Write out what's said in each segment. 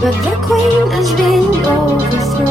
but the queen has been overthrown.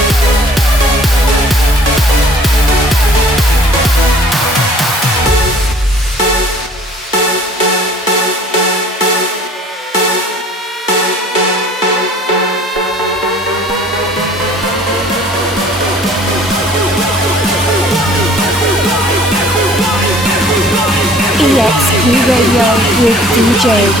DJ.